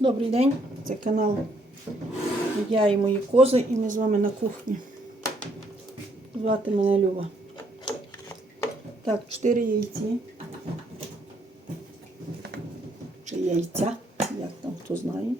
Добрий день, це канал Я і мої кози, і ми з вами на кухні. Звати мене Люба. Так, 4 яйці. Чи яйця, як там хто знає.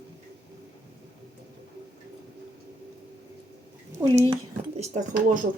Олій, десь так ложок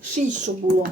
6, щоб було.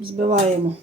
Збиваємо.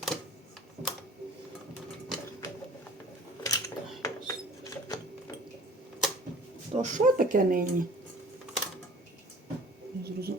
То що таке нині?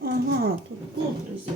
Ага, тут обрізі.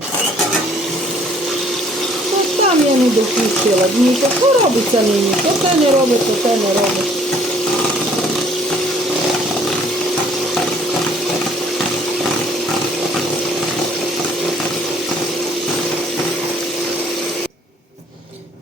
Ну там я не допустила. Дмитро, що робиться нині? То те не робить, то те не робить.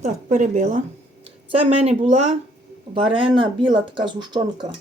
Так, перебила. Це в мене була варена біла така згущенка.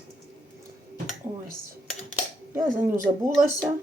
Я за нього забулася,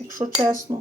якщо чесно.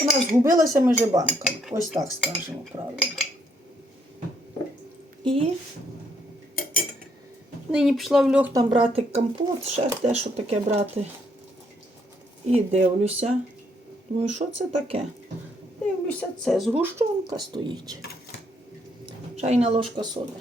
Вона згубилася між банками. Ось так скажемо правильно. І нині пішла в льох там брати компот, ще те, що таке брати. І дивлюся. Думаю, що це таке? Дивлюся, це згущенка стоїть. Чайна ложка соди.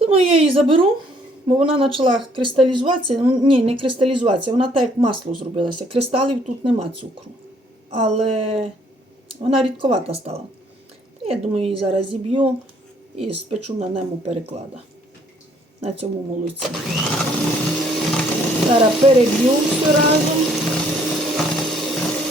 Думаю, я її заберу, бо вона почала кристалізуватися. Ну, ні, не кристалізуватися, вона так як масло зробилася. Кристалів тут нема цукру. Але вона рідковата стала. Я думаю, її зараз зіб'ю і спечу на ньому переклада. На цьому молоці. Зараз переб'ю все разом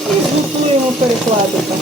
і зготуємо перекладика.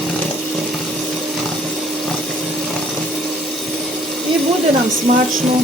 І буде нам смачно.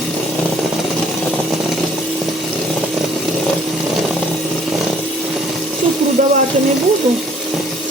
Цукру давати не буду,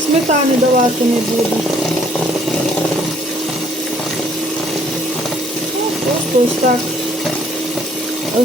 сметани давати не буду. Ну, просто ось так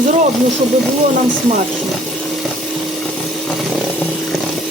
зроблю, щоб було нам смачно.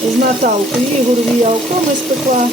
З Наталкою Ігорові я окроми спекла,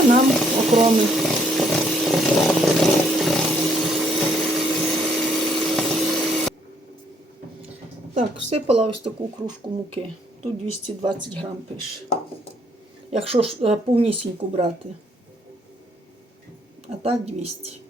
а нам окроми. Так, всипала ось таку кружку муки. Тут 220 грам пише. Якщо ж е, повнісіньку брати. А так 200.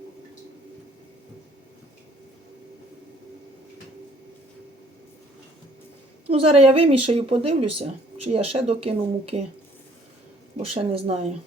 Ну, зараз я вимішаю, подивлюся, чи я ще докину муки, бо ще не знаю.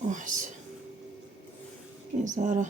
Ось. І зараз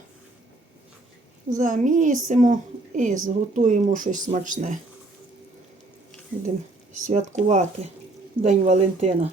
замісимо і зготуємо щось смачне. Будемо святкувати День Валентина.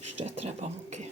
Ще треба муки.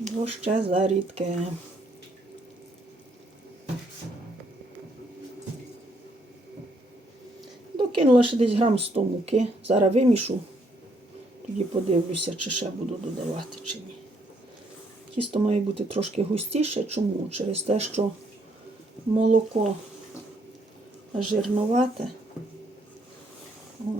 Бо ще зарідке. Докинула ще десь грам 100 муки. Зараз вимішу. Тоді подивлюся, чи ще буду додавати, чи ні. Тісто має бути трошки густіше. Чому? Через те, що молоко жирновате.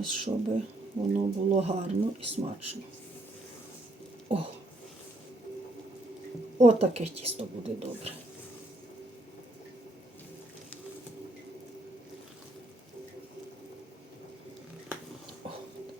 Ось, щоб воно було гарно і смачно. О! Отаке тісто буде добре.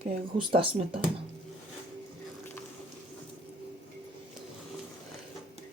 Як густа сметана.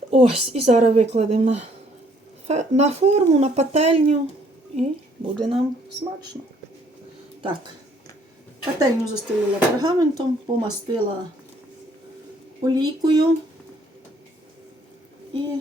Ось, і зараз викладемо на, на форму, на пательню, і буде нам смачно. Так, пательню застелила пергаментом, помастила олійкою і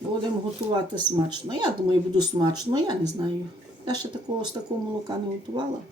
будемо готувати смачно. Я думаю, буду смачно, я не знаю. Я ще такого з такого молока не готувала.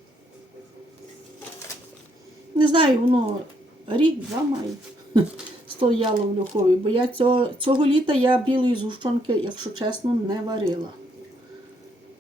Не знаю, воно рік-два має. Стояло в льохові, бо я цього, цього літа я білої згущенки, якщо чесно, не варила.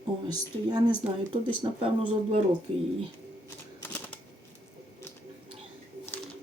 Ось, то я не знаю, то десь, напевно, за два роки її.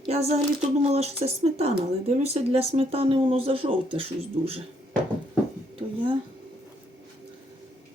Я взагалі-то думала, що це сметана, але дивлюся, для сметани воно зажовте щось дуже. То я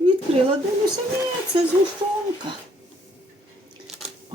відкрила, дивлюся, ні, це згущенка. О,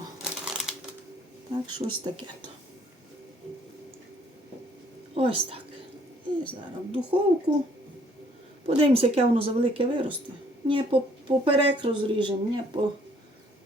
Так, щось таке. то. Ось так. І зараз в духовку. Подивимося, яке воно за велике виросте. Ні, по, поперек розріжемо, ні, по,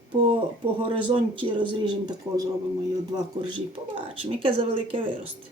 по, по горизонті розріжемо, такого зробимо і два коржі. Побачимо, яке за велике виросте.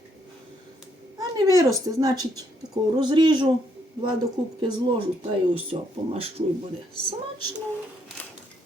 А не виросте, значить, такого розріжу, два докупки зложу, та й усе, помащу і буде смачно.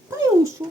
Та й усе.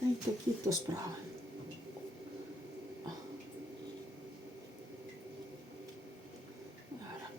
Та й такі то справи.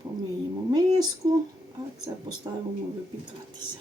Помиємо миску, а це поставимо випікатися.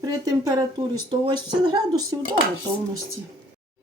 При температурі 180 градусів до готовності.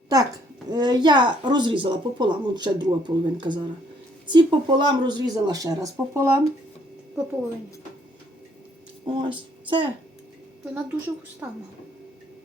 Так, е, я розрізала пополам, от ще друга половинка зараз. Ці пополам розрізала ще раз пополам. По половині. Ось, це Вона дуже густа. мама.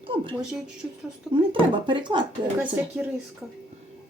Добре. Може, я чуть-чуть просто Не треба переклад. е, якась це. як іриска.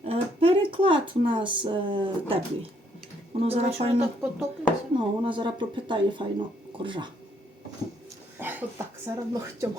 Е, Переклад у нас е, теплий. Воно зараз Думаєш, файно. так потопиться? Ну, вона зараз пропитає файно коржа. От так, зараз ногтем.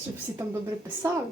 Щоб всі там добре писали.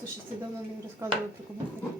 То що ти давно не розказували про коментарі.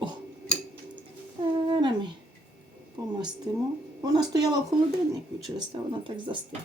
О! Зараз ми помастимо. Вона стояла в холодильнику, через те вона так застигла.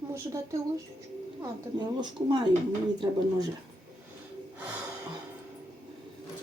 Може дати ложечку? А, тобі. Я ложку маю, мені треба ножа.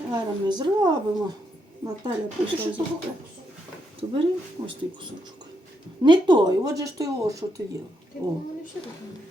Зараз ми зробимо. Наталя прийшла з То бери ось той кусочок. Не той, от же ж той о, що ти їла. Ти О. мене все робила.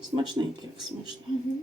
Смачний, як смачний.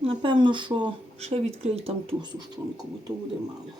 Напевно, що ще відкрий там ту сущонку, бо то буде мало.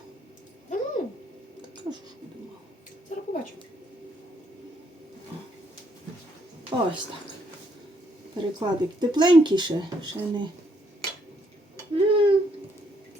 Та кажу, що буде мало. зараз побачимо. Ось так. Перекладик тепленький ще, ще не.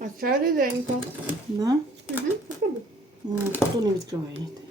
А це ріденько. Да? Угу, попробуй. Ну, то не відкриваєте.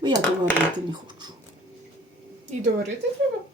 Бо я доварити не хочу. І доварити треба?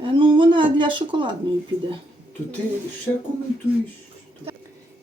Е, Ну, вона для шоколадної піде. То ти ще коментуєш?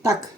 Так.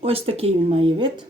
Ось такий він має вид.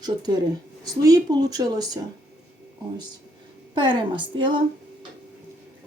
Чотири слої получилося. Ось. Перемастила.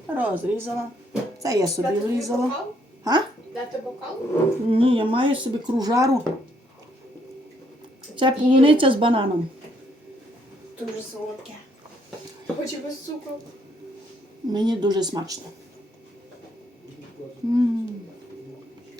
Розрізала. Це я собі зрізала. А? Дати бокал? Ні, я маю собі кружару. Це полуниця з бананом. Дуже солодке. Хоч і без цукру. Мені дуже смачно.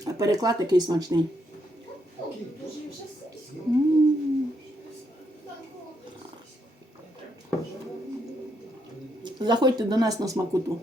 А переклад такий смачний. Заходьте до нас на смакоту.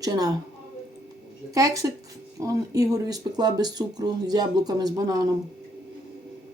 Чи на кексик, он Ігорю спекла без цукру з яблуками, з бананом.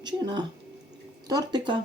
Чи на тортика.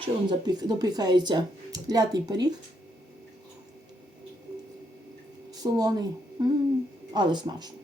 Чи він запік... допікається лятий пиріг. Солоний. М, Але смачно.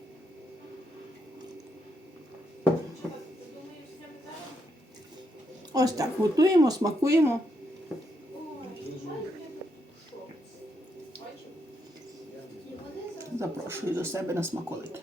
Ось так готуємо, смакуємо. Запрошую до себе на смаколики.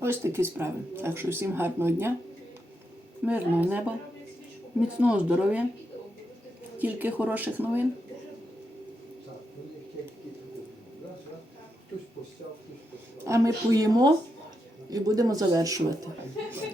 Ось такі справи. Так що всім гарного дня, мирного неба, міцного здоров'я, тільки хороших новин. А ми поїмо і будемо завершувати.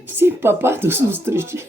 Всім папа, до зустрічі!